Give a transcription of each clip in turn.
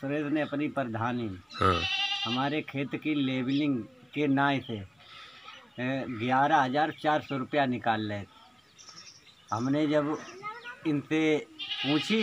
सुरेश ने अपनी प्रधानी हाँ। हमारे खेत की लेबलिंग के नाय से ग्यारह हज़ार चार सौ रुपया निकाल रहे थे हमने जब इनसे पूछी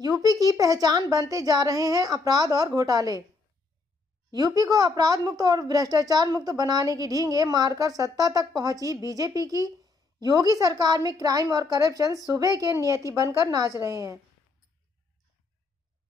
यूपी की पहचान बनते जा रहे हैं अपराध और घोटाले। यूपी को अपराध मुक्त और भ्रष्टाचार मुक्त बनाने की ढींगे मारकर सत्ता तक पहुँची बीजेपी की। योगी सरकार में क्राइम और करप्शन सुबह के नियति बनकर नाच रहे हैं।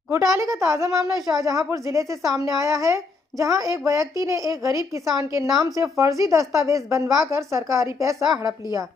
घोटाले का ताज़ा मामला शाहजहांपुर ज़िले से सामने आया है, जहाँ एक व्यक्ति ने एक गरीब किसान के नाम से फर्जी दस्तावेज़ बनवाकर सरकारी पैसा हड़प लिया।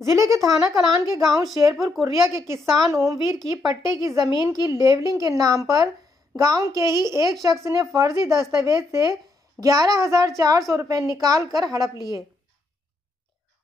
ज़िले के थाना कलान के गाँव शेरपुर कुर्रिया के किसान ओमवीर की पट्टे की ज़मीन की लेवलिंग के नाम पर गाँव के ही एक शख्स ने फर्जी दस्तावेज़ से ग्यारह हज़ार चार सौ रुपये निकाल कर हड़प लिए।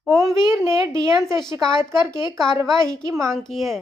ओमवीर ने डीएम से शिकायत करके कार्रवाई की मांग की है।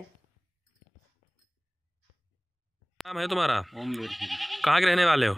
नाम है तुम्हारा? ओम वीर कहाँ के रहने वाले हो?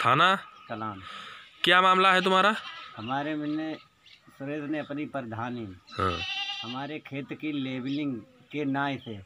थाना? कलान। क्या मामला है तुम्हारा? हमारे मिलने सुरेश ने अपनी प्रधानी। हाँ। हमारे खेत की लेबलिंग के नाय से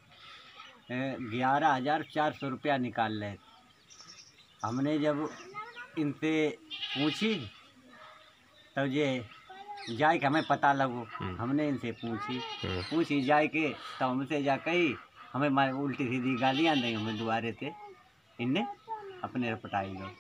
ग्यारह हज़ार चार सौ रुपया निकाल रहे थे हमने जब इनसे पूछी तब ये जाए के हमें पता लगो। हम्म। हमने इनसे पूछी। हाँ, पूछी जाए के तो हमसे जा कही हमें मार उल्टी सीधी गालियाँ दी हमें दोबारे से। इनने अपने रपटाई गए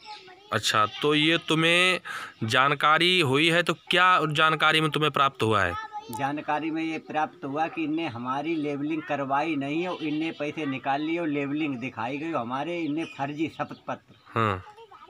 अच्छा तो ये तुम्हें जानकारी हुई है तो क्या जानकारी में तुम्हें प्राप्त हुआ है? जानकारी में ये प्राप्त हुआ कि इनने हमारी लेबलिंग करवाई नहीं हो इनने पैसे निकाल लिए और लेबलिंग दिखाई गई। हमारे इनने फर्जी शपथ पत्र हाँ।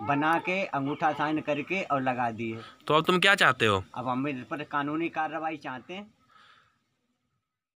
बना के अंगूठा साइन करके और लगा दिए। तो अब तुम क्या चाहते हो? अब हम इस पर कानूनी कार्रवाई चाहते हैं।